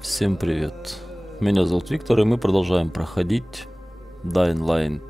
Всем привет. Меня зовут Виктор, и мы продолжаем проходить Dying Light.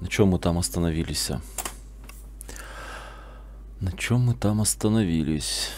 На чем мы там остановились? На чем мы там остановились?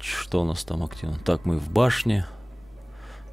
Что у нас там активно? Так, мы в башне.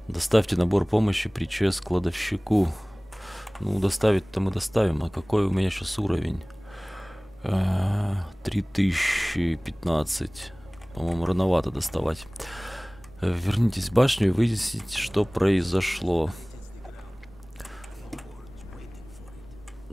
Доставьте набор помощи при ЧС кладовщику. Ну, доставить-то мы доставим. А какой у меня сейчас уровень? 3015. По-моему, рановато доставать. Вернитесь в башню и выясните, что произошло.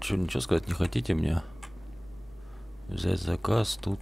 Что, ничего сказать не хотите мне? Взять заказ, тут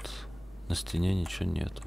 на стене ничего нету.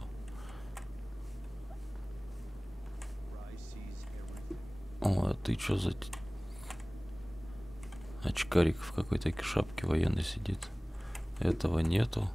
О, а ты что за... Очкарик в какой-то шапке военной сидит. Этого нету.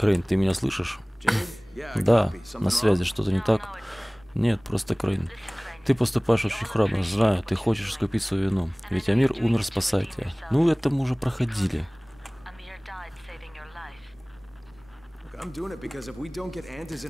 Крейн, ты меня слышишь? Да, на связи, что-то не так? Нет, просто Крейн. Ты поступаешь очень храбро, знаю, ты хочешь искупить свою вину. Ведь Амир умер спасая тебя. Ну, это мы уже проходили.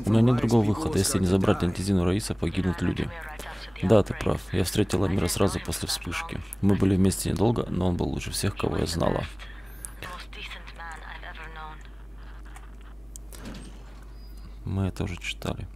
У меня нет другого выхода. Если не забрать антизину Раиса, погибнут люди. Да, ты прав. Я встретил Амира сразу после вспышки. Мы были вместе недолго, но он был лучше всех, кого я знала. Мы это уже читали.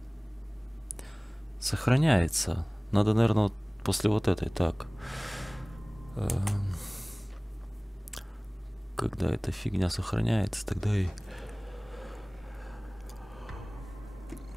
Сохраняется. Надо, наверное, вот после вот этой. Так. Эм, когда эта фигня сохраняется, тогда и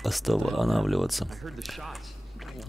останавливаться.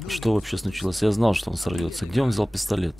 Что вообще случилось? Я знал, что он сорвется. Где он взял пистолет?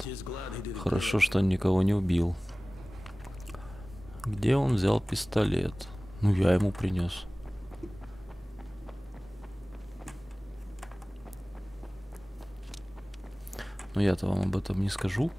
Хорошо, что он никого не убил. Где он взял пистолет? Ну, я ему принес. Но я-то вам об этом не скажу.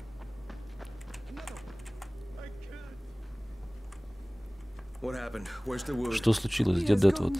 Что случилось? Где Дедвуд?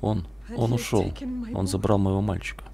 Он, он ушел. Он забрал моего мальчика.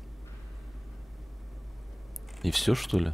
И все, что ли?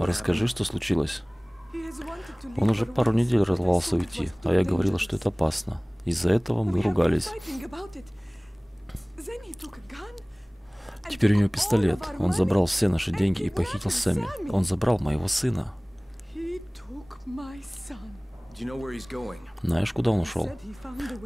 Расскажи, что случилось. Он уже пару недель рвался уйти, а я говорила, что это опасно. Из-за этого мы ругались. Теперь у него пистолет. Он забрал все наши деньги и похитил Сэмми. Он забрал моего сына. Знаешь, куда он ушел?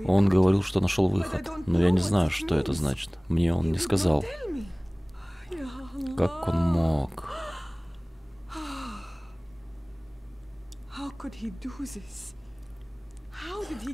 Он говорил, что нашел выход, но я не знаю, что это значит. Мне он не сказал. Как он мог?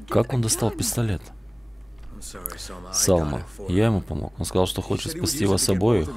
Как он достал пистолет? Салма, я ему помог. Он сказал, что хочет спасти вас обоих.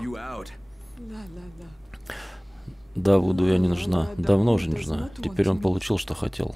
Да, Вуду я не нужна. Давно уже не нужна. Теперь он получил, что хотел.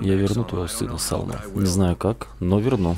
Я верну твоего сына, Салма. Не знаю как, но верну.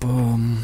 Пам.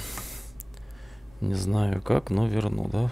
Не знаю как, но верну, да?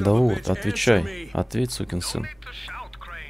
Давуд, отвечай. Ответь, сукин сын.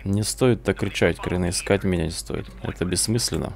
Не стоит так кричать, Крейна, искать меня не стоит. Это бессмысленно.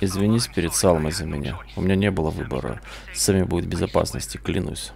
Извинись перед Салмой за меня. У меня не было выбора. Сами будет в безопасности, клянусь.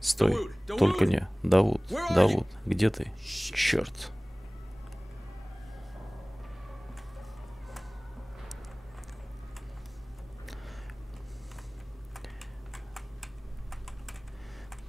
Стой. Только не. Давуд. Давуд. Где ты? Черт.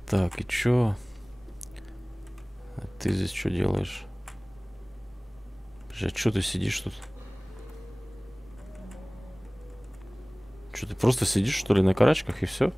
Так, и чё? А ты здесь что делаешь? А что ты сидишь тут? Что ты просто сидишь, что ли, на карачках и все?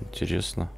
Интересно.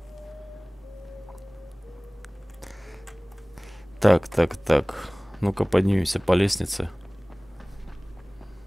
Так, так, так. Ну-ка поднимемся по лестнице.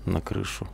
На крышу.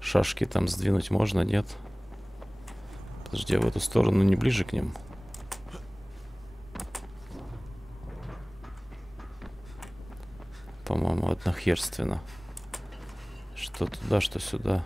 Шашки там сдвинуть можно, нет? Нет. Подожди, а в эту сторону не ближе к ним? По-моему, однохерственно. Что туда, что сюда.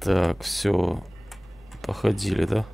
Так, все. Походили, да?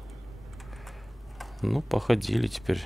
Ну, походили теперь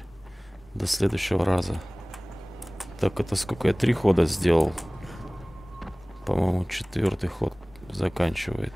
до следующего раза. Так, это сколько я три хода сделал? По-моему, четвертый ход заканчивает.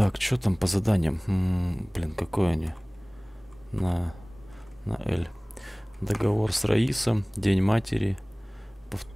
Так, что там по заданиям? М -м, блин, какой они? На, на L. Договор с Раисом, День матери,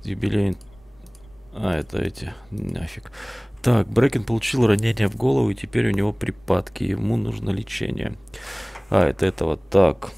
юбилей... А, это эти, нафиг. Так, Брекен получил ранение в голову, и теперь у него припадки. Ему нужно лечение. А, это этого. Так.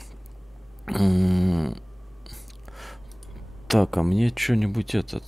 Так, а мне что-нибудь этот...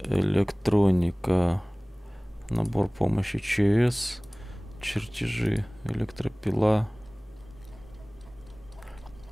Электроника. Набор помощи ЧС. Чертежи. Электропила.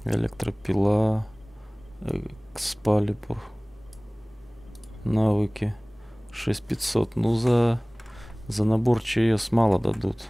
Электропила. Экспалибур. Навыки. 6500. Ну, за, за набор ЧС мало дадут.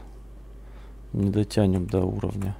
Не дотянем до уровня.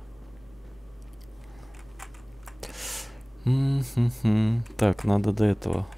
Так, надо до этого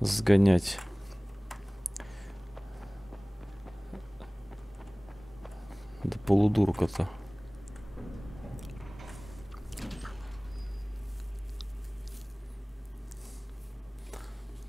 сгонять. До полудурка-то.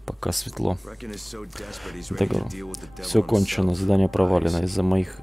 Пока светло. Договор. Все кончено, задание провалено из-за моих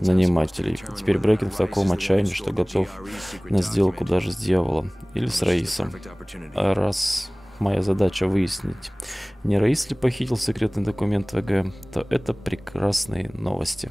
нанимателей. Теперь Брекин в таком отчаянии, что готов на сделку даже с дьяволом или с Раисом. А раз моя задача выяснить, не Раис ли похитил секретный документ ВГ, то это прекрасные новости.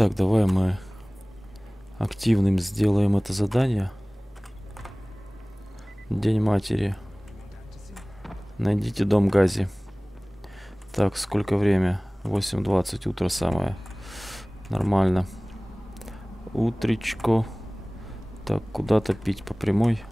Так, давай мы активным сделаем это задание. День матери. Найдите дом Гази. Так, сколько время? 8.20, утро самое. Нормально. Утречко. Так, куда-то пить по прямой.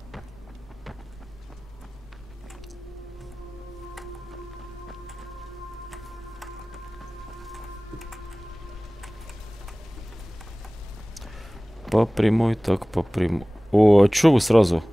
По прямой, так по прямой. О, а чё вы сразу?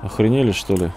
Охренели, что ли?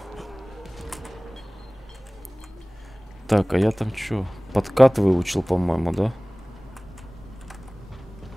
Так, а я там что? Подкат выучил, по-моему, да?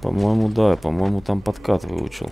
По-моему, да. По-моему, там подкат выучил.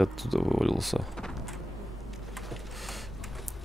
Ты оттуда вывалился.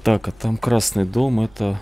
Так, а там красный дом, это...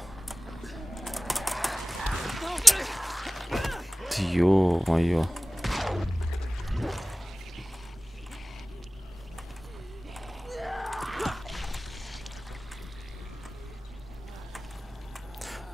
Ё-моё.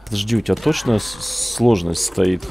Подожди, у тебя точно сложность стоит?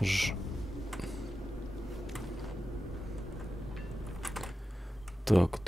Ж Так,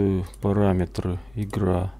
тут ты параметры, игра.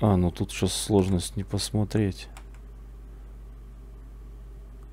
А, ну тут сейчас сложность не посмотреть.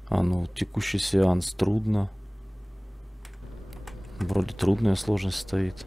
А, ну текущий сеанс трудно. Вроде трудная сложность стоит.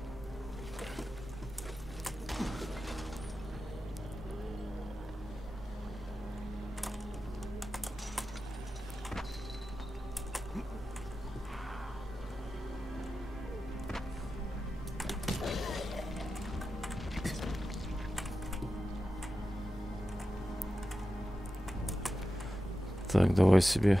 Так, давай себе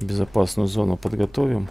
безопасную зону подготовим.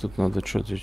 Тут надо что-то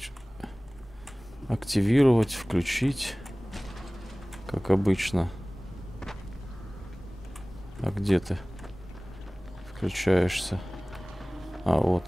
активировать, включить. Как обычно. А где ты? Включаешься. А, вот.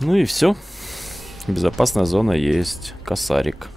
Ну и все. Безопасная зона есть. Косарик.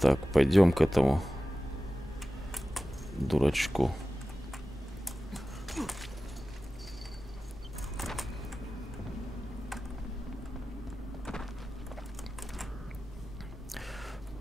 Так, пойдем к этому дурачку.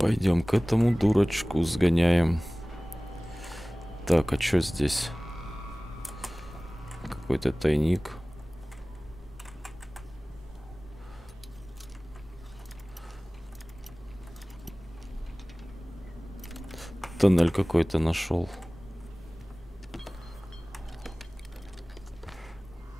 Пойдем к этому дурачку сгоняем. Так, а что здесь? Какой-то тайник. Тоннель какой-то нашел.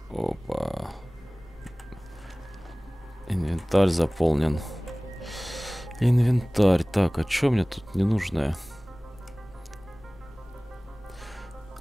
Опа. Инвентарь заполнен. Инвентарь. Так, а что мне тут ненужное?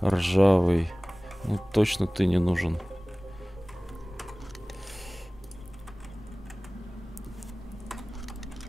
Ржавый. Ну, точно ты не нужен.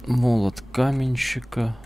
Молот каменщика.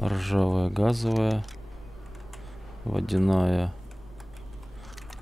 Ржавая газовая. Водяная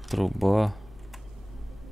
труба.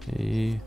И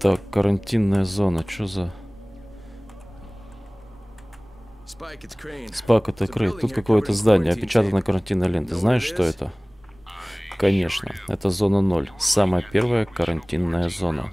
Так, карантинная зона, что за... Спак, это Крейт. Тут какое-то здание, опечатано карантинной лентой. Знаешь, что это? Конечно, это зона 0. Самая первая карантинная зона.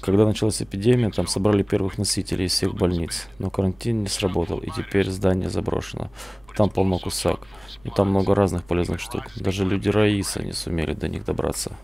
Когда началась эпидемия, там собрали первых носителей из всех больниц. Но карантин не сработал, и теперь здание заброшено. Там полно кусак. И там много разных полезных штук. Даже люди Раиса не сумели до них добраться.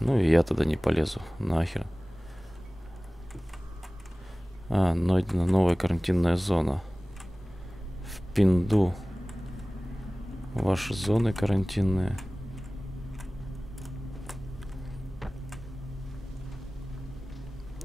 Ну и я тогда не полезу. Нахер. А, найдена новая карантинная зона. В Пинду. Ваши зоны карантинные.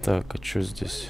Так, а что здесь?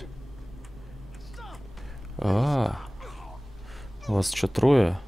А, у вас что, трое?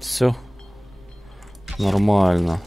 Все. Нормально.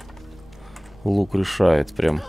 Лук решает прям.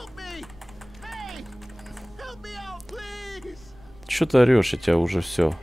Что ты орешь? Я тебя уже все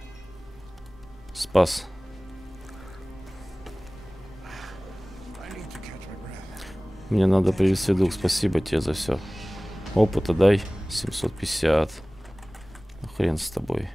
спас. Мне надо привести дух. Спасибо тебе за все. Опыта дай. 750. Хрен с тобой.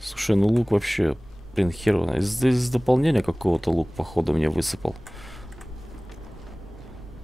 Слушай, ну лук вообще Блин, хер из, из дополнения какого-то лук, походу, мне высыпал.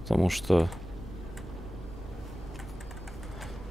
Потому что...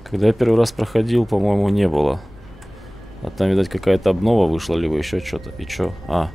Когда я первый раз проходил, по-моему, не было. А там, видать, какая-то обнова вышла, либо еще что-то. И что? А,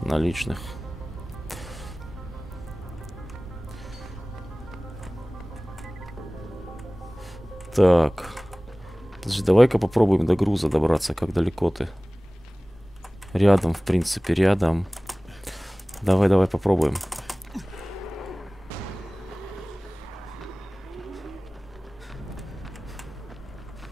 наличных. Так. давай-ка попробуем до груза добраться. Как далеко ты? Рядом, в принципе, рядом. Давай, давай, попробуем.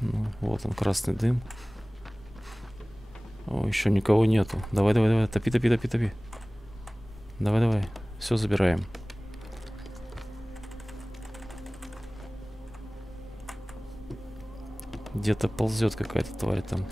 Ну, вот он, красный дым. Еще никого нету. Давай, давай, давай. Топи, топи, топи, топи. Давай, давай. Все забираем. Где-то ползет какая-то тварь там.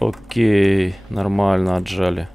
Окей, нормально отжали.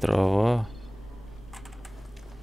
Трава.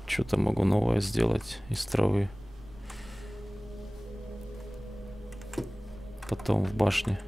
Что-то могу новое сделать из травы. потом в башне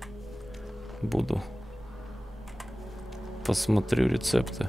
буду. Посмотрю рецепты.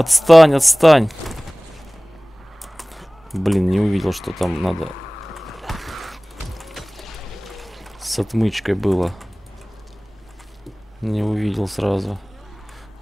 Отстань, отстань. Блин, не увидел, что там надо. С отмычкой было. Не увидел сразу.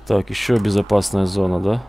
Так, еще безопасная зона, да?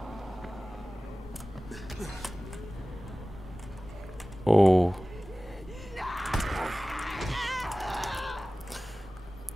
Оу.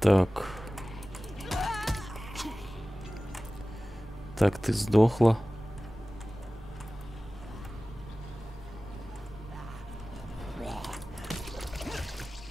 Так. Так, ты сдохла.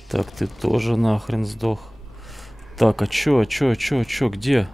Так, ты тоже нахрен сдох. Так, а чё, а чё, а чё, а чё, где?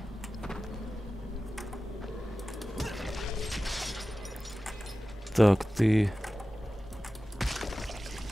Так, ты...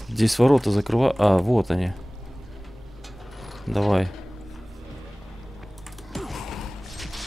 Здесь ворота закрываю. А, вот они. Давай.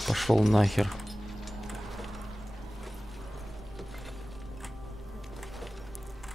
Пошел нахер.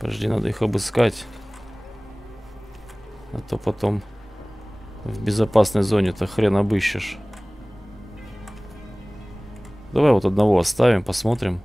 Подожди, надо их обыскать. А то потом в безопасной зоне-то хрен обыщешь. Давай вот одного оставим, посмотрим.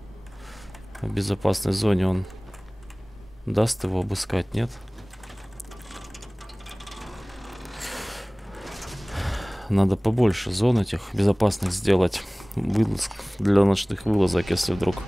В безопасной зоне он даст его обыскать, нет? Надо побольше зон этих безопасных сделать. Вылаз для ночных вылазок, если вдруг.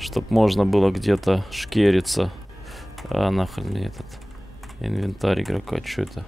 Чтоб можно было где-то шкериться. А нахрен мне этот инвентарь игрока. Что это?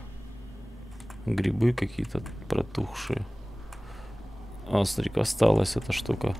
Грибы какие-то протухшие. А, смотри, осталась эта штука.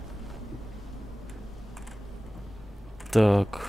Так.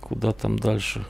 Куда там дальше?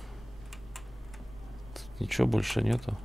Тут ничего больше нету.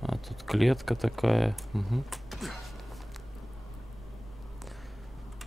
А тут клетка такая. Угу.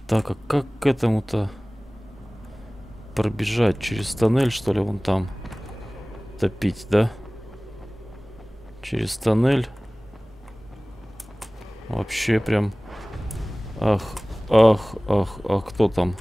Так, а как к этому-то пробежать? Через тоннель, что ли, вон там? Топить, да? Через тоннель. Вообще прям... Ах, ах, ах, ах, кто там?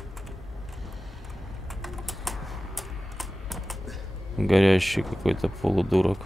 Горящий какой-то полудурок.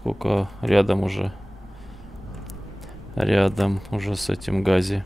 Сколько рядом уже? Рядом уже с этим гази.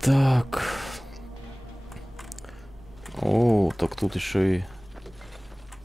Так. О, так тут еще и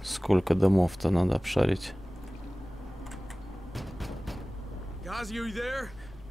сколько домов-то надо обшарить.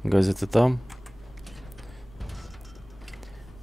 Гази, ты там?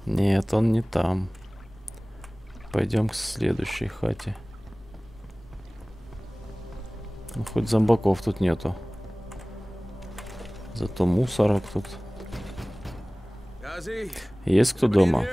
Нет, он не там. Пойдем к следующей хате. Ну, хоть зомбаков тут нету. Зато мусорок тут. Есть кто дома?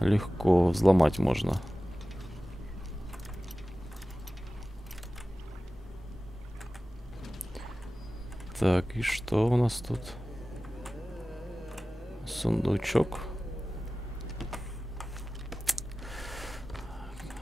Легко взломать можно. Так, и что у нас тут? Сундучок.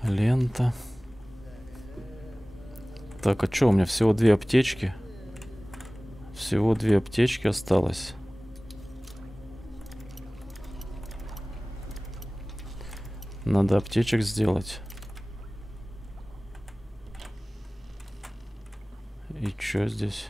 Лента. Так, а что, у меня всего две аптечки? Всего две аптечки осталось. Надо аптечек сделать. И что здесь?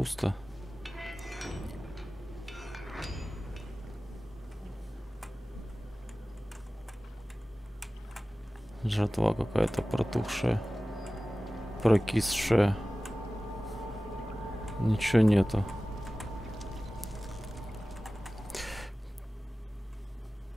Пусто. Жатва какая-то протухшая. Прокисшая. Ничего нету.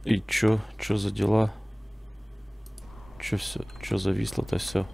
И чё? Чё за дела? Чё все? Чё зависло-то все?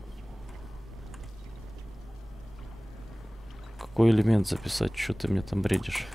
какой элемент записать? Что ты мне там бредишь?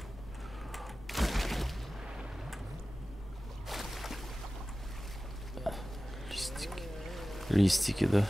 Листики. Листики, да.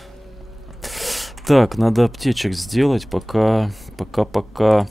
Так, надо аптечек сделать, пока... Пока, пока...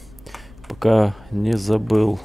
Пока не забыл.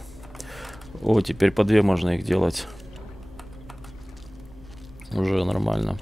О, теперь по две можно их делать. Уже нормально.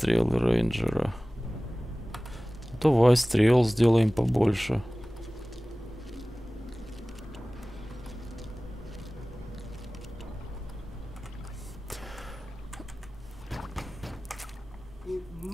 Стрелы рейнджера. Давай стрел сделаем побольше.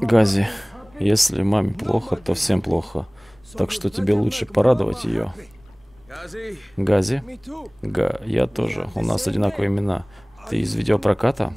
Гази, если маме плохо, то всем плохо. Так что тебе лучше порадовать ее. Гази? Га, я тоже. У нас одинаковые имена. Ты из видеопроката?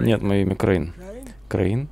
Нет, мое имя Крейн. Крейн?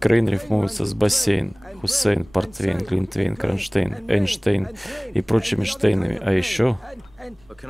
Крейн рифмуется с бассейн, Хусейн, Портвейн, Глинтвейн, Кронштейн, Эйнштейн и прочими штейнами. А еще...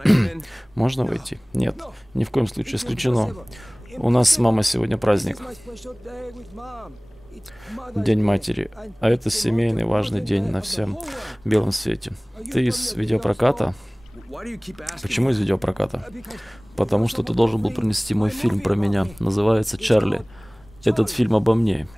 Можно войти? Нет, ни в коем случае исключено. У нас с мамой сегодня праздник. День матери. А это семейный важный день на всем белом свете. Ты из видеопроката? Почему из видеопроката? Потому что ты должен был принести мой фильм про меня. Называется «Чарли». Этот фильм обо мне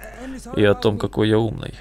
и о том, какой я умный.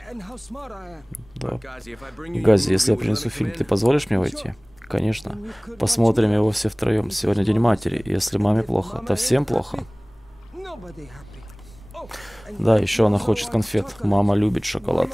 Да. Гази, если я принесу фильм, ты позволишь мне войти? Конечно. Посмотрим его все втроем. Сегодня День матери. Если маме плохо, то всем плохо. Да, еще она хочет конфет. Мама любит шоколад.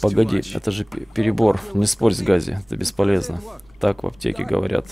Погоди, это же перебор. Не спорь с Гази, это бесполезно. Так в аптеке говорят.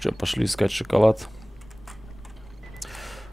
Что, пошли искать шоколад.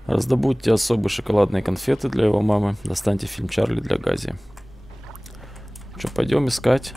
Раздобудьте особые шоколадные конфеты для его мамы. Достаньте фильм Чарли для Гази. Что, пойдем искать?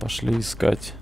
Пошли искать.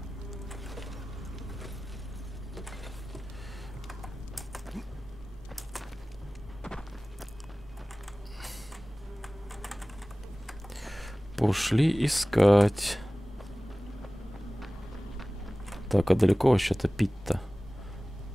Ушли искать. Так, а далеко вообще-то пить-то?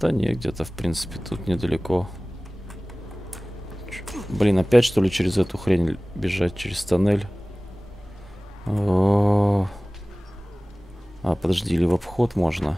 Да не, где-то, в принципе, тут недалеко. Ч Блин, опять что ли через эту хрень бежать, через тоннель? О -о -о. А, подожди, или в обход можно?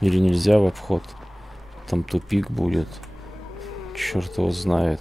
Или нельзя в обход? Там тупик будет. Черт его знает.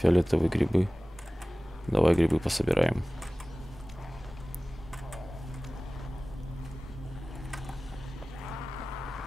Фиолетовые грибы. Давай грибы пособираем.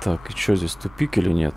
Так, и что здесь, тупик или нет?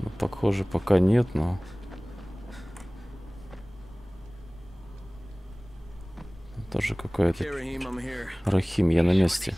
Ну, похоже, пока нет, но... Тоже какая-то... Рахим, я на месте.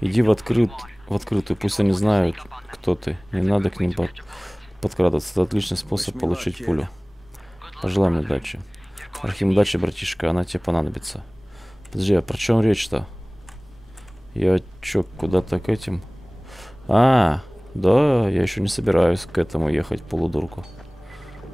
Иди в, открыт... в открытую, пусть они знают, кто ты. Не надо к ним под... подкрадываться. Это отличный способ получить пулю. Пожелай мне удачи. Рахим, удачи, братишка, она тебе понадобится. Подожди, а про чем речь-то? Я чё, куда-то к этим? А, да, я еще не собираюсь к этому ехать, полудурку.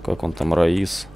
Как он там, Раис?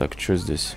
Так, что здесь?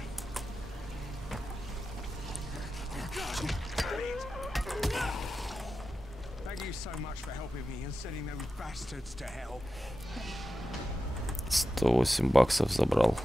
Сто восемь баксов забрал.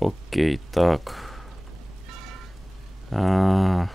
Окей, так. А -а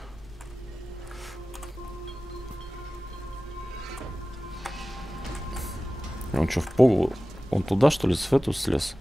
-а. Он что, в пол? Он туда, что ли, с эту слез?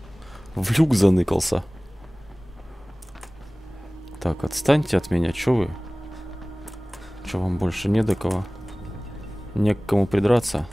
В люк заныкался. Так, отстаньте от меня, чё вы? Чё вам больше не до кого? Не к кому придраться?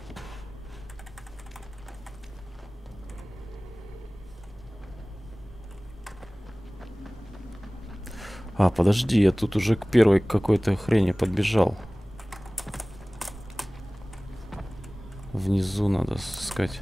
А, подожди, я тут уже к первой какой-то хрени подбежал. Внизу надо искать.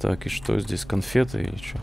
Так, и что здесь? Конфеты или что?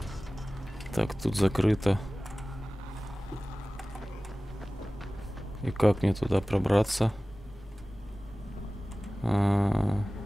Так, тут закрыто. И как мне туда пробраться? А -а -а.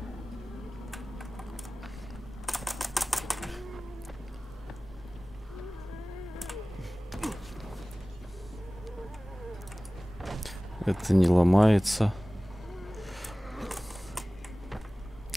Это не ломается.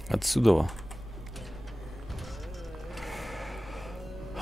Отсюда.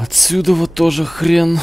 Отсюда вот тоже хрен.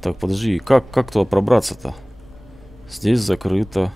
Так, подожди, как, как туда пробраться-то? Здесь закрыто.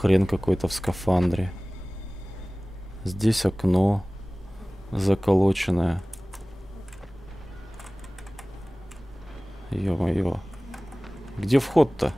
Хрен какой-то в скафандре. Здесь окно заколоченное. Ё-моё. Где вход-то?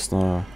Интересно.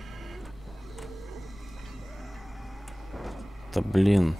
Да блин.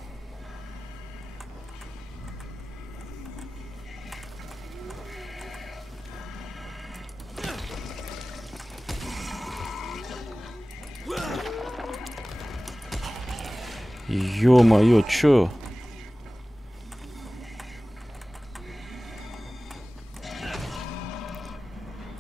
Ё-моё, чё?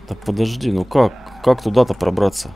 Да подожди, ну как? Как туда-то пробраться?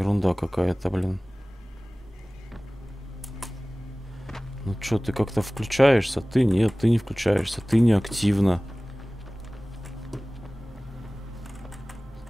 Ерунда какая-то, блин. Ну чё, ты как-то включаешься? Ты нет, ты не включаешься. Ты не активно.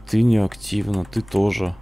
Ты не активно, ты тоже.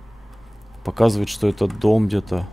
Показывает, что это дом где-то.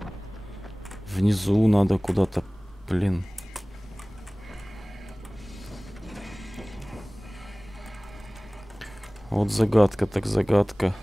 Внизу надо куда-то. Блин. Вот загадка, так загадка.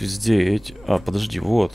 Тут везде эти... А, подожди, вот.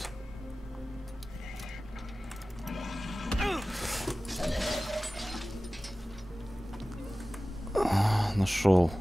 нашел.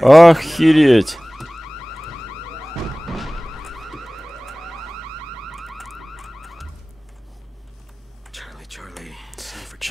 Охереть!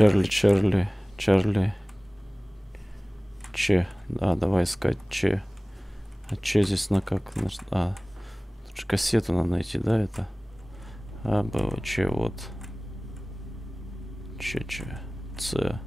Чарли, Чарли, Чарли. Че. Да, давай искать Че. А что здесь на как? А, тут же кассету надо найти, да, это? А, Б, Ч, вот. Ч, Ч, Ц.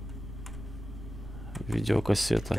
Видеокассета.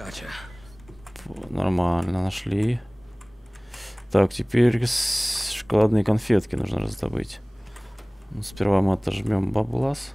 Нормально, нашли. Так, теперь шоколадные конфетки нужно раздобыть. Ну, сперва мы отожмем баблас.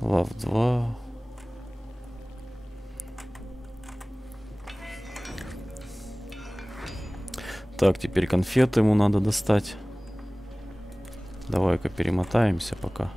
Лав 2. Так, теперь конфеты ему надо достать. Давай-ка перемотаемся пока.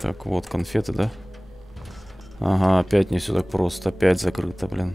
Так, вот конфеты, да? Ага, опять не все так просто. Опять закрыто, блин.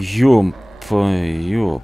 Ём, ёп.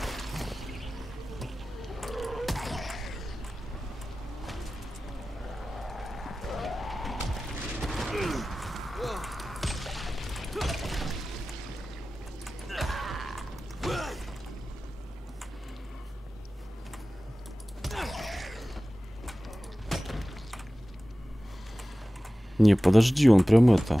Не, подожди, он прям это...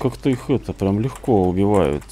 Как-то их это прям легко убивают.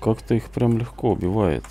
Как-то их прям легко убивает.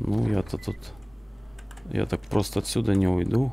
Ну, я-то тут... Я так просто отсюда не уйду.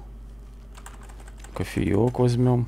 Кофеек возьмем.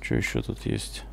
Что еще тут есть?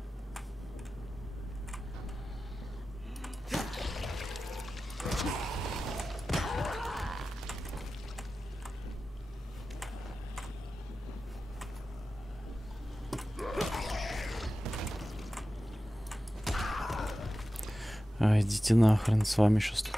А, идите нахрен, с вами сейчас тут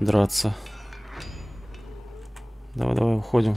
драться. Давай, давай, уходим.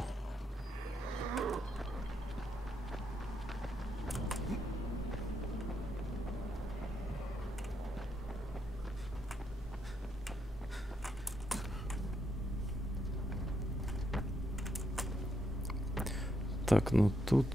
Так, ну тут...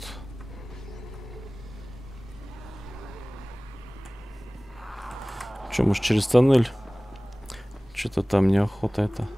Че, может через тоннель? Что-то там неохота это.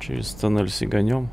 Через тоннель сиганем.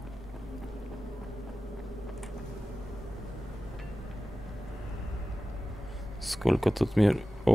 Сколько тут мир... О,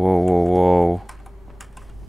-о, -о, -о,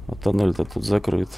А тоннель-то тут закрыт.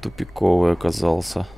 Тупиковый оказался.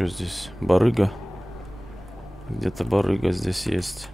Что здесь? Барыга. Где-то барыга здесь есть.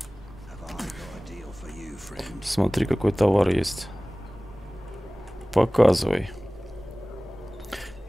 Смотри, какой товар есть. Показывай.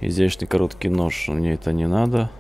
Изящный короткий нож. Мне это не надо.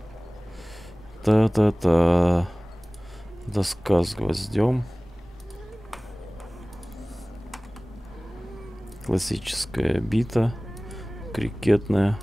Та-та-та. Доска с гвоздем. Классическая бита. Крикетная.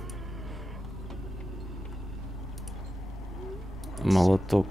Молоток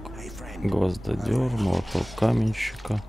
гвоздодер, молоток каменщика.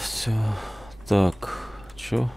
Все. Так, чё?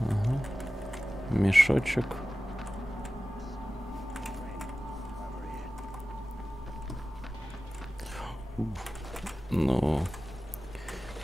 Ага. Мешочек. Ну,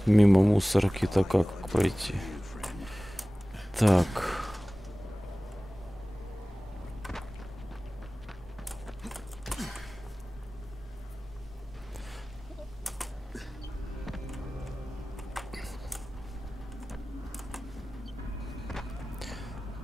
Мимо мусорки-то как пройти? Так.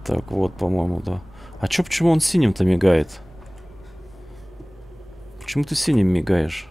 Так, вот, по-моему, да. А чё, почему он синим-то мигает? Почему ты синим мигаешь?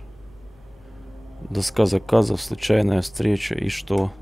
Доска заказов, случайная встреча. И что?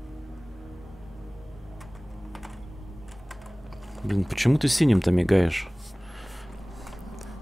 Блин, почему ты синим-то мигаешь?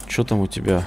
Что там у тебя?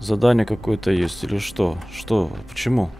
Задание какое-то есть или что? Что? Почему?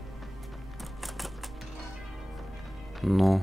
Ну...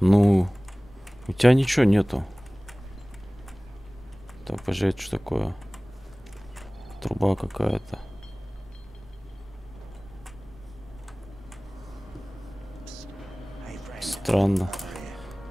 Ну, у тебя ничего нету. Так, пожать, что такое? Труба какая-то. Странно.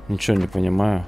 Ничего не понимаю.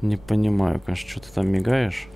Не понимаю, конечно, что ты там мигаешь.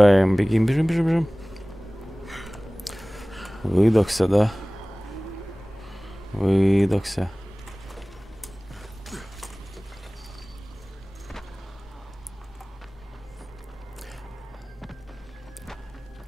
Убегаем, бегим, бежим, бежим, бежим. Выдохся, да? Выдохся.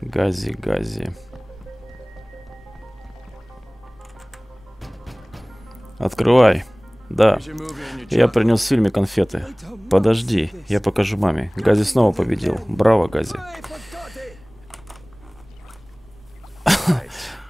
Гази, гази. Открывай. Да. Я принес в фильме конфеты. Подожди, я покажу маме. Гази снова победил. Браво, Гази.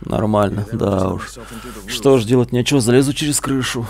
Нормально, да уж. Что ж, делать нечего, залезу через крышу.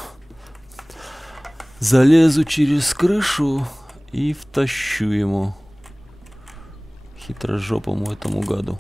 Залезу через крышу и втащу ему. Хитрожопому этому гаду.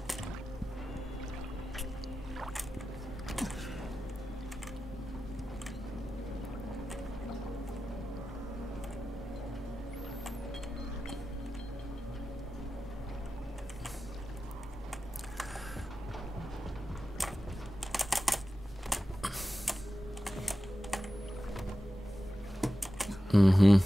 Угу.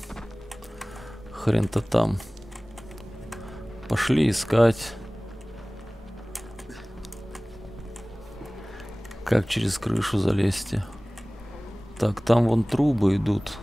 Хрен-то там. Пошли искать. Как через крышу залезть? Так, там вон трубы идут.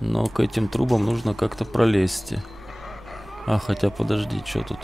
Но к этим трубам нужно как-то пролезть. А, хотя подожди, что тут?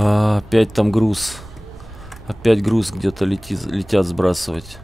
А, опять там груз. Опять груз где-то летят сбрасывать.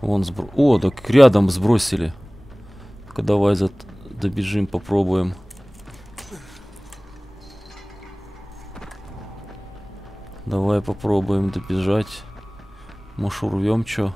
Вон сбро... О, так рядом сбросили. Ну-ка давай за... добежим, попробуем. Давай попробуем добежать. Может урвем что?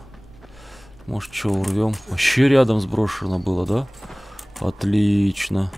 Может что урвем? Вообще рядом сброшено было, да? Отлично.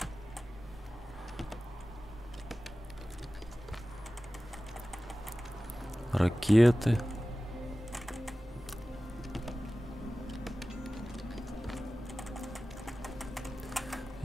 Ракеты.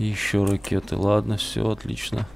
еще ракеты. Ладно, все отлично.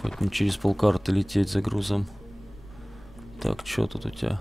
Хоть не через полкарты лететь за грузом. Так, что тут у тебя?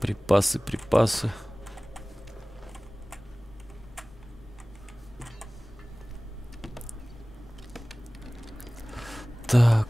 Припасы, припасы.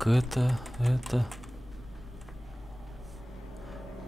Это, это...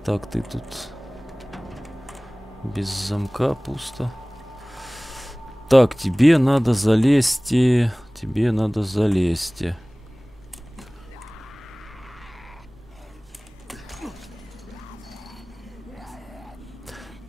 Так, ты тут без замка пусто. Так, тебе надо залезть. Тебе надо залезть.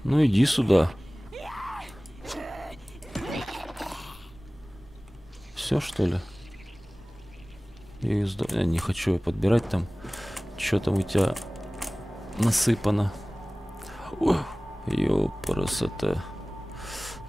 Ну иди сюда. Все что ли? Я, не хочу я подбирать там. Что там у тебя насыпано? Ёпарасота.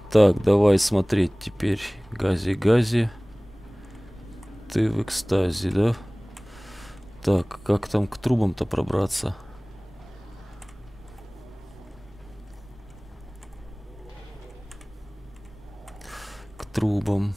Так, давай смотреть теперь. Гази-гази. Ты в экстазе, да? Так, как там к трубам-то пробраться? К трубам.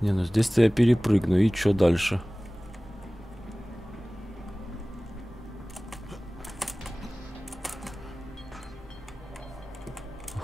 Не, ну здесь-то я перепрыгну. И что дальше?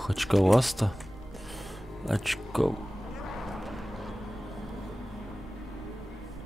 Очковасто. Очков...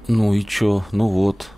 Ну и чё? Ну вот.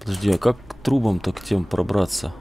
Подожди, а как к трубам-то к тем пробраться?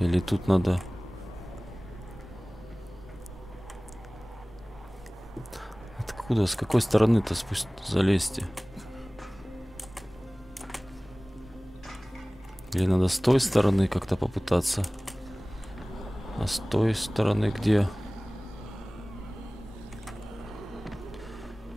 Или тут надо... Откуда? С какой стороны-то спусть залезть? Или надо с той стороны как-то попытаться? А с той стороны где?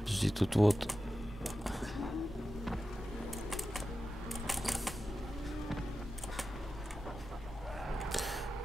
Подожди, тут вот...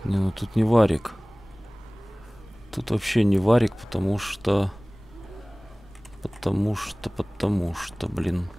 Не, ну тут не варик. Тут вообще не варик, потому что... Потому что, потому что, блин.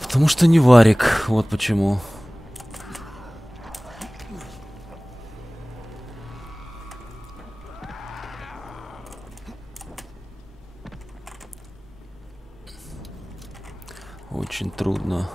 Потому что не варик. Вот почему. Очень трудно.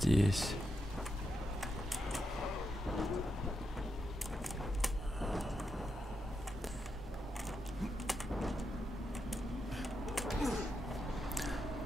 здесь.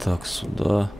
Так, сюда.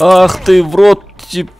Ах ты, в рот,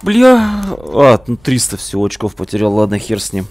бля. А, ну 300 всего очков потерял. Ладно, хер с ним.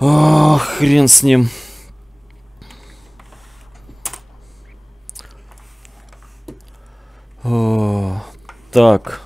Ох, хрен с ним. О, так.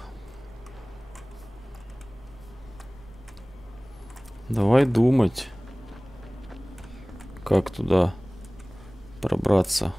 Давай думать, как туда пробраться.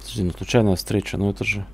Подожди, ну случайная встреча, ну это же...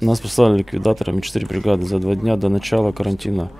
Нас послали ликвидаторами 4 бригады за два дня до начала карантина.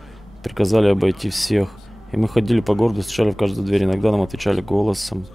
Приказали обойти всех. И мы ходили по городу, стучали в каждую дверь. Иногда нам отвечали голосом,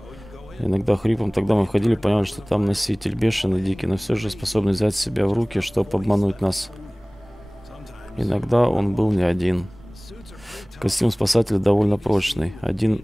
иногда хрипом. Тогда мы входили, поняли, что там носитель бешеный, дикий, но все же способный взять себя в руки, чтобы обмануть нас. Иногда он был не один. Костюм спасателя довольно прочный. Один,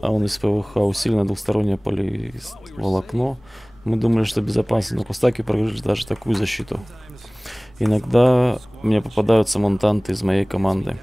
а он из ПВХ, усиленное двухстороннее поливолокно. Мы думали, что безопасно, но кустаки прогрызли даже такую защиту. Иногда мне попадаются монтанты из моей команды.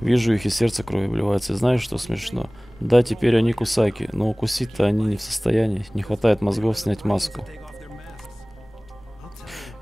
Вижу их, и сердце крови обливается. И знаешь, что смешно? Да, теперь они кусаки, но укусить-то они не в состоянии. Не хватает мозгов снять маску.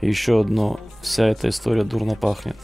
И еще одно. Вся эта история дурно пахнет.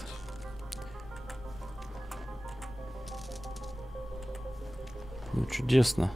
Ну, чудесно.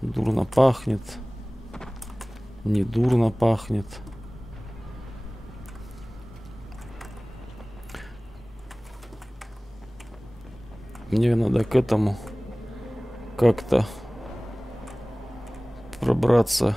Дурно пахнет. Не дурно пахнет. Мне надо к этому как-то пробраться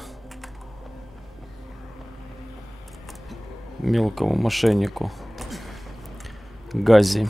мелкому мошеннику Гази.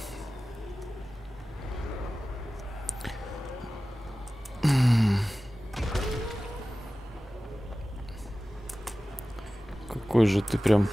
Какой же ты прям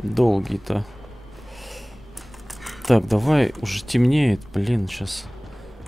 долгий-то. Так, давай, уже темнеет, блин, сейчас.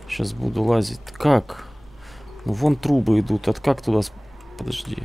Сейчас буду лазить. Как? Ну, вон трубы идут. От как туда... Подожди.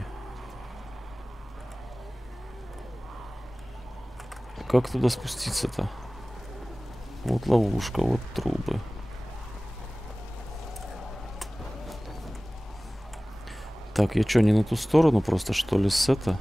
Как туда спуститься-то? Вот ловушка, вот трубы. Так, я что, не на ту сторону просто, что ли, с это?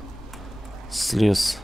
Слез.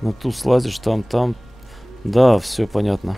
На ту слазишь, там, там. Да, все понятно.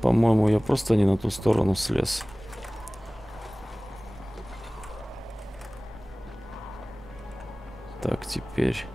По-моему, я просто не на ту сторону слез. Так, теперь...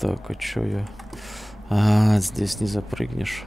Так, а чё я... А, здесь не запрыгнешь.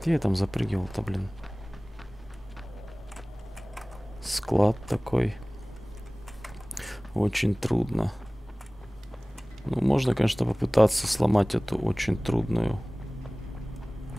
Где я там запрыгивал-то, блин? Склад такой. Очень трудно. Ну, можно, конечно, попытаться сломать эту очень трудную.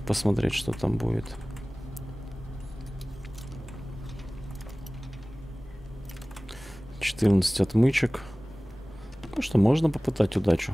Посмотреть, что там будет. Четырнадцать отмычек. Ну что, можно попытать удачу.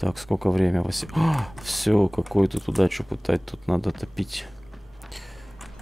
Так, сколько время? 8... все, какую тут удачу пытать. Тут надо топить.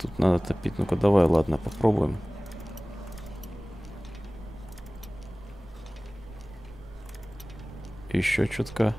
Тут надо топить. Ну-ка, давай, ладно, попробуем. Еще чутка.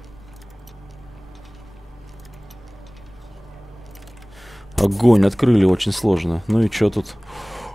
Огонь открыли очень сложно. Ну и что тут?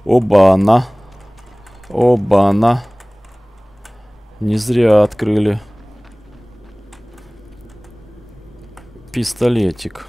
Оба-на. Оба-на. Не зря открыли. Пистолетик.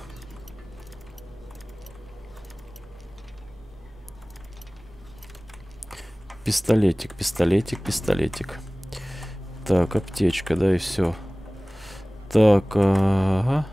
Пистолетик, пистолетик, пистолетик. Так, аптечка, да, и все. Так, ага.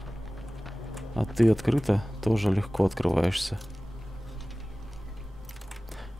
А ты открыто? Тоже легко открываешься.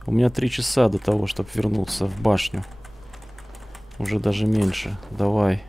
У меня три часа до того, чтобы вернуться в башню. Уже даже меньше. Давай.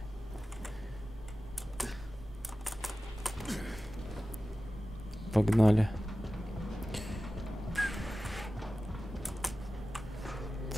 Погнали.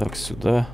Так, сюда.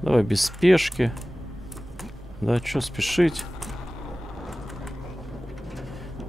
Давай без спешки. Да, что спешить?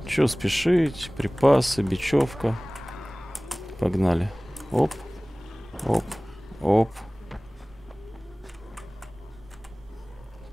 Что спешить? Припасы, бечевка. Погнали. Оп. Оп. Оп.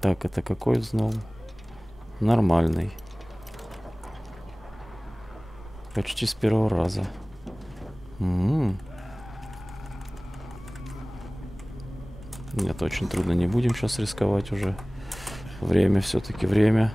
Так, это какой знал? Нормальный. Почти с первого раза. М -м -м. Это очень трудно. Не будем сейчас рисковать уже. Время все-таки, время.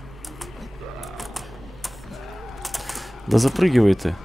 Да запрыгивай ты.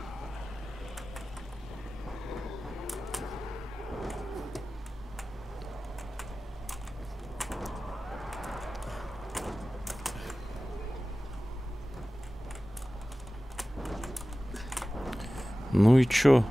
Ну и чё?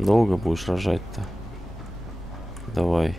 Долго будешь рожать-то? Давай.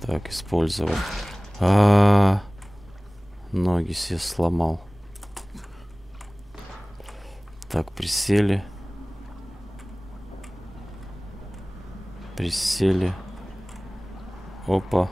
Так, использовать. А, -а, -а. ноги себе сломал. Так, присели. Присели. Опа.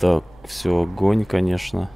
Так, все, огонь, конечно.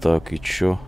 Так, и чё?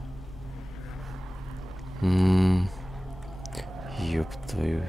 М. Ёб твою.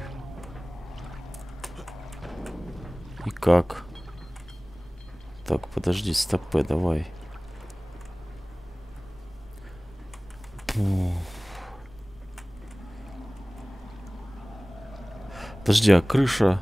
И как? Так, подожди, стопе, давай. Подожди, а крыша...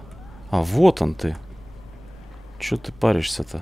А, вот он ты. Чё ты паришься-то?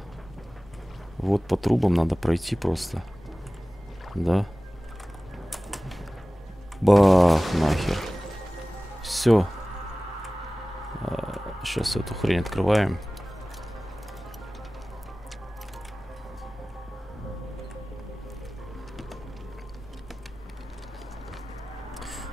Вот по трубам надо пройти просто. Да? Бах, нахер. Все. Сейчас эту хрень открываем.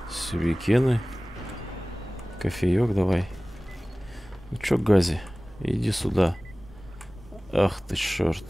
Сюрикены. Кофеек давай. Ну чё, Гази, иди сюда. Ах ты черт.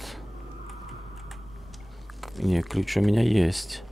Не, ключ у меня есть.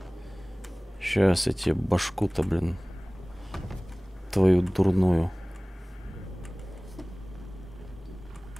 Сейчас я тебе башку-то, блин. Твою дурную.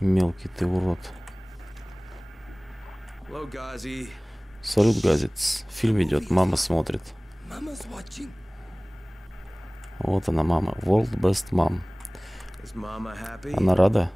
Мелкий ты урод. Салют, Газец. Фильм идет, мама смотрит. Вот она, мама. World Best Mom. Она рада?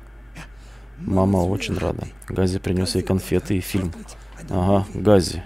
Мама очень рада. Гази принес ей конфеты и фильм. Ага, Гази.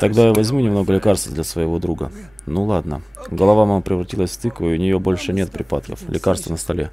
Тогда я возьму немного лекарств для своего друга. Ну ладно. Голова мамы превратилась в тыкву, и у нее больше нет припадков. Лекарства на столе.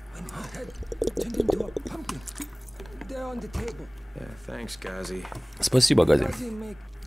Спасибо, Гази.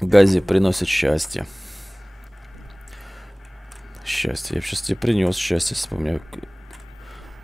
Гази приносит счастье. Счастье. Я сейчас тебе принес счастье, если бы у меня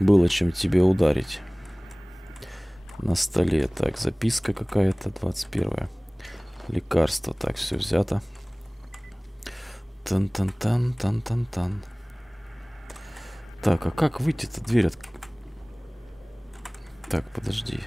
было чем тебе ударить. На столе. Так, записка какая-то, 21 Лекарство. Так, все взято. Тан-тан-тан, тан-тан-тан. Так, а как выйти-то? Дверь от... Так, подожди.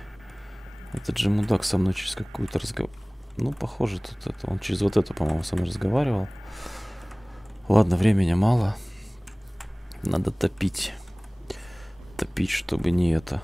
Этот же мудак со мной через какую-то разговор... Ну, похоже, тут это... Он через вот это, по-моему, со мной разговаривал. Ладно, времени мало. Надо топить. Топить, чтобы не это...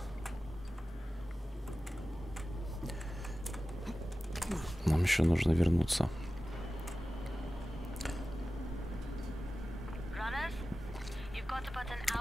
Нам еще нужно вернуться.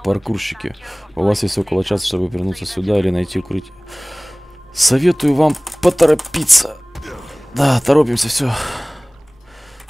Паркурщики, у вас есть около часа, чтобы вернуться сюда или найти укрытие. Советую вам поторопиться. Да, торопимся, все.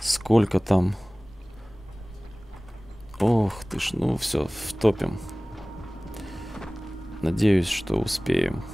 Сколько там? Ох ты ж, ну все, втопим. Надеюсь, что успеем.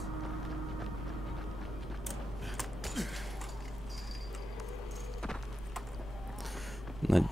На...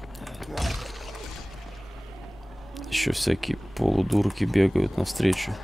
Еще всякие полудурки бегают навстречу.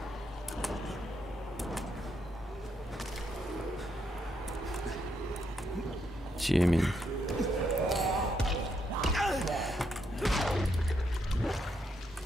Темень.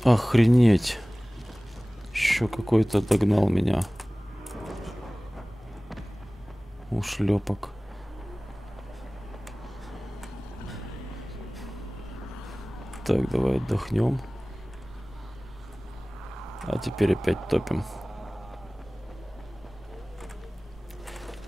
Охренеть. Еще какой-то догнал меня. Ушлепок. Так, давай отдохнем. А теперь опять топим.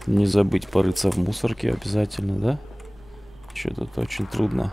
Не забыть порыться в мусорке обязательно, да? Что-то тут очень трудно.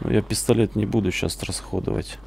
Но я пистолет не буду сейчас расходовать.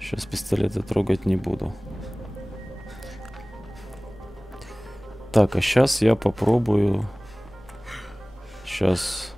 Сейчас пистолеты трогать не буду. Так, а сейчас я попробую... Сейчас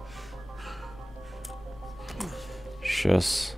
Сейчас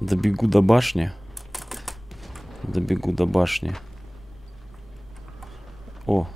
добегу до башни. Добегу до башни. О.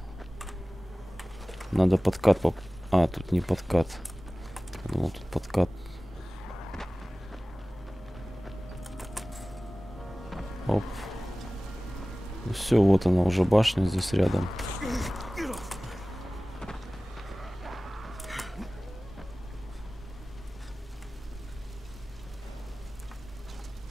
Надо подкат поп... А, тут не подкат. Я тут подкат. Оп. Ну все, вот она уже башня здесь рядом.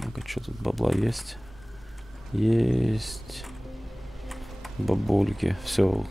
Ну-ка, что тут бабла есть? Есть. Бабульки. Все.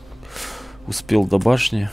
Успел до башни.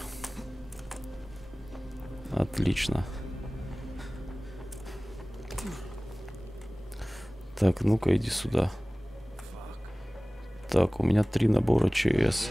Отлично. Так, ну-ка иди сюда. Так, у меня три набора ЧС.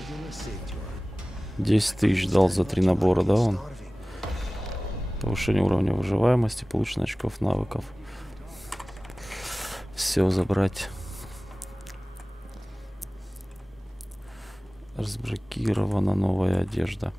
10 тысяч дал за три набора, да, он? Повышение уровня выживаемости, получено очков навыков. Все забрать. Разблокирована новая одежда.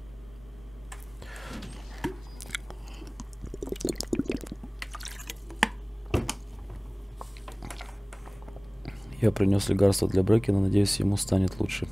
Я принес лекарство для Брекена, надеюсь, ему станет лучше.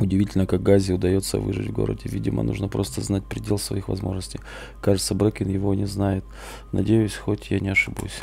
Удивительно, как Гази удается выжить в городе. Видимо, нужно просто знать предел своих возможностей. Кажется, Брекен его не знает. Надеюсь, хоть я не ошибусь.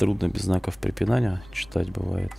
Трудно без знаков препинания читать бывает.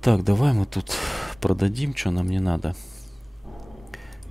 Так, давай мы тут продадим, что нам не надо.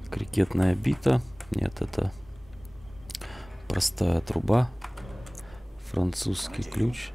Крикетная бита. Нет, это Простая труба. Французский ключ.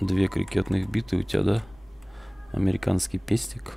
Две крикетных биты у тебя, да? Американский пестик.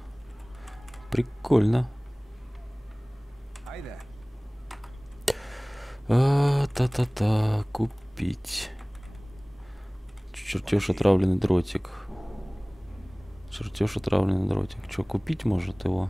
Прикольно. А, та-та-та, купить. Чертеж отравленный дротик. Чертеж отравленный дротик. Что, купить может его?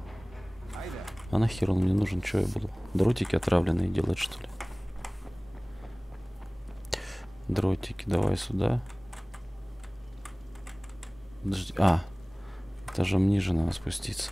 А нахер он мне нужен? Что я буду? Дротики отравленные делать, что ли? Дротики, давай сюда. Подожди. А, этажом ниже надо спуститься.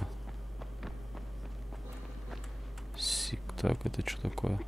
Сик, так, это что такое?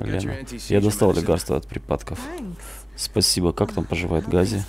Лена. Я достал лекарство от припадков. Спасибо. Как там поживает Гази?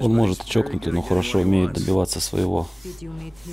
Он может чокнутый, но хорошо умеет добиваться своего.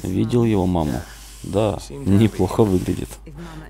Видел его маму? Да, неплохо выглядит.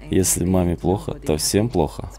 Если маме плохо, то всем плохо.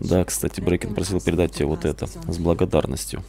Да, кстати, Брейкен просил передать тебе вот это, с благодарностью.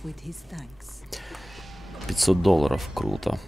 500 долларов, круто.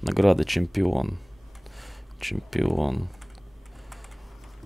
Награда чемпион. Чемпион.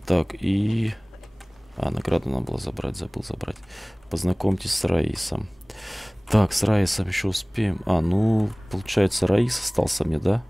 Так, и... А, награду надо было забрать, забыл забрать. Познакомьтесь с Раисом. Так, с Раисом еще успеем. А, ну, получается, Раис остался мне, да?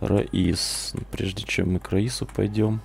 Раис. Ну, прежде чем мы к Раису пойдем,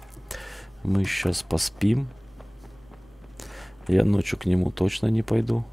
мы сейчас поспим. Я ночью к нему точно не пойду.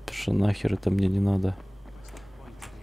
Потому что нахер это мне не надо.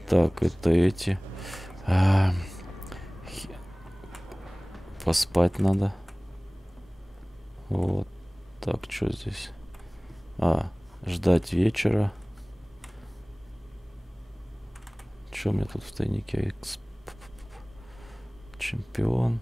Так, это эти. А, поспать надо. Вот. Так, что здесь? А, ждать вечера. Что у меня тут в тайнике? Чемпион.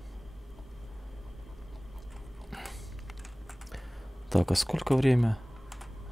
Так, а сколько время?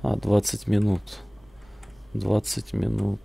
А, 20 минут. 20 минут.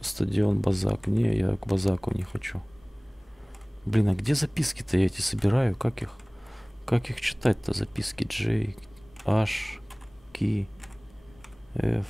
Стадион Базак. Не, я к Базаку не хочу. Блин, а где записки-то я эти собираю? Как их? Как их читать-то? Записки J, H, K, F.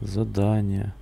Задание.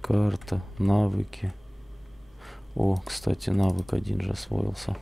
Карта, навыки. О, кстати, навык один же освоился.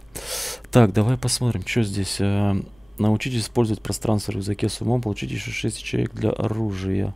Так, давай посмотрим, что здесь. Э, научитесь использовать пространство в рюкзаке с умом. Получите еще 6 ячеек для оружия.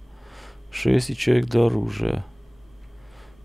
6 ячеек для оружия.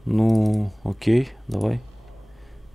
Ну, окей, давай.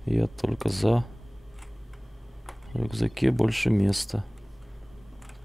Я только за. В рюкзаке больше места.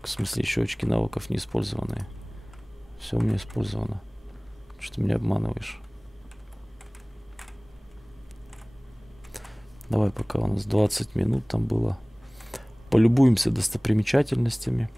В смысле, еще очки навыков не использованные. Все у меня использовано. Что ты меня обманываешь? Давай, пока у нас 20 минут там было. Полюбуемся достопримечательностями.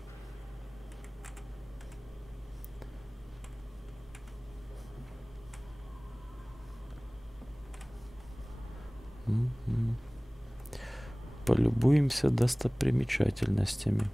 Полюбуемся достопримечательностями.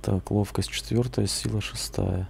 Так, ловкость четвертая, сила шестая.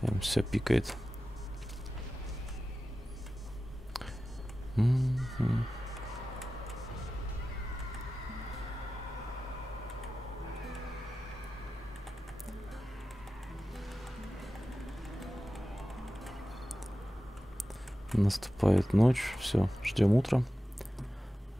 Прям все пикает. Наступает ночь. Все, ждем утра.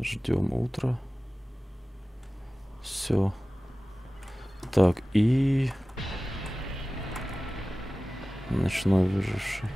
Ждем утра. Все. Так, и... Ночной выживший.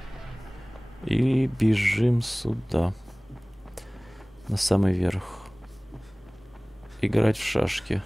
И бежим сюда. На самый верх. Играть в шашки.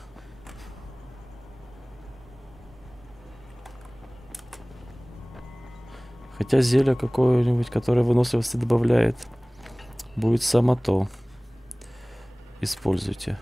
Хотя зелье какое-нибудь, которое выносливости добавляет, будет само то. Используйте.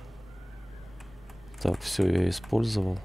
Так, все, я использовал.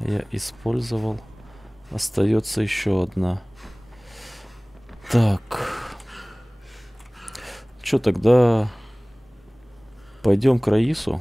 Я использовал. Остается еще одна. Так. Что тогда Пойдем к Раису.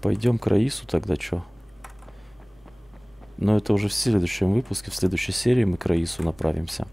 Пойдем к Раису тогда что? Но это уже в следующем выпуске, в следующей серии мы к Раису направимся.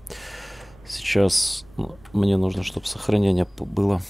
Сейчас ну, мне нужно, чтобы сохранение было.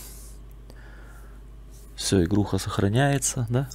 Все, игруха сохраняется, да?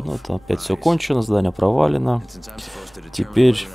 Ну, это опять все кончено, здание провалено. Теперь,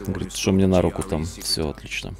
говорит, что мне на руку там. Все отлично.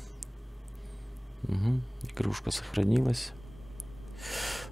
Угу. Игрушка сохранилась.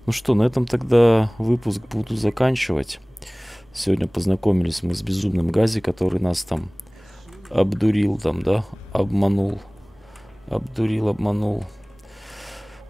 Ну что, на этом тогда выпуск буду заканчивать. Сегодня познакомились мы с безумным Гази, который нас там обдурил, там, да, обманул. Обдурил, обманул.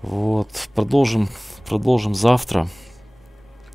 Вот, продолжим, продолжим завтра.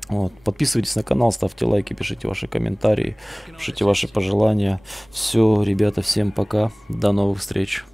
Вот. Подписывайтесь на канал, ставьте лайки, пишите ваши комментарии, пишите ваши пожелания. Все, ребята, всем пока. До новых встреч.